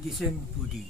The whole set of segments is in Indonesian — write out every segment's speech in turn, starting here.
Citizen Budi.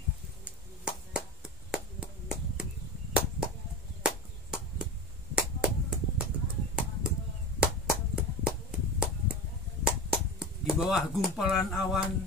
Di bawah gumpalan awan,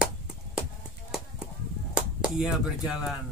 ia berjalan.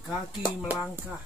Kaki melangkah,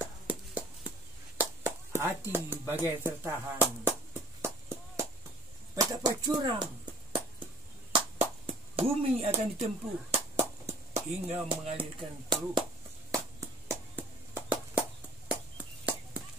hati bagai tertahan. Betapa curam bumi akan ditempuh hingga mengalirkan peluh.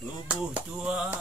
Tubuh tua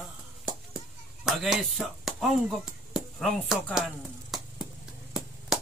bagai seonggok rongsokan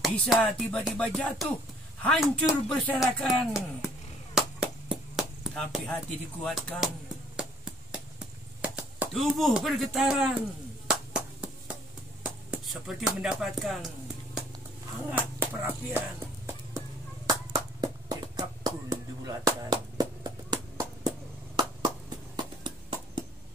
bisa tiba-tiba jatuh hancur berserakan tapi hati dikuatkan tubuh bergetaran seperti mendapatkan hangat perapian tekap pun dibulatkan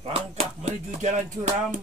langkah menuju jalan curam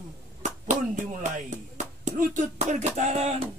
pun dimulai. Lutut bergetaran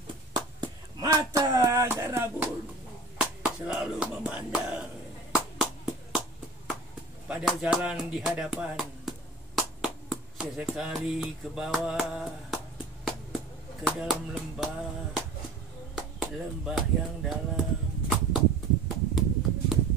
mata agak rabun selalu memandang pada jalan di hadapan. Sesekali ke bawah ke dalam lembah lembah yang dalam.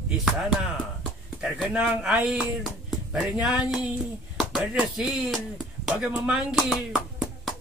Di sana tergenang air bernyanyi berdesir bagai memanggil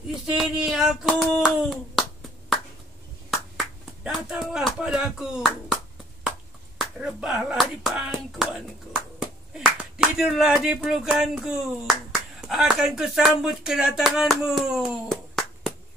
di sini aku. Datanglah padaku. Rebahlah di pangkuanku. Tidurlah di pelukanku. Akan kusambut kedatanganmu.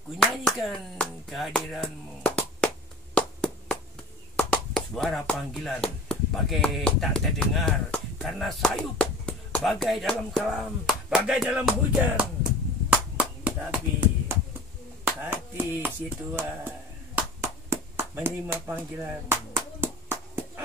Kunyanyikan kehadiranmu suara panggilan. Bagai tak terdengar karena sayup. Bagai dalam kelam bagai dalam hujan. Tapi hati si tua menerima panggilan.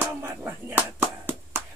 Amatlah nyata.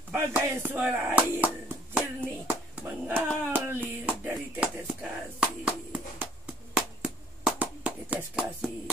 Bagai suara air jernih mengalir dari tetes kasih. Tetes kasih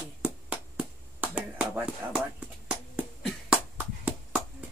berabad-abad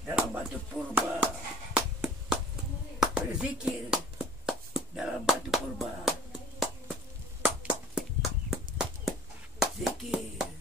dalam batu purba. Berzikir dalam batu purba. Zikir.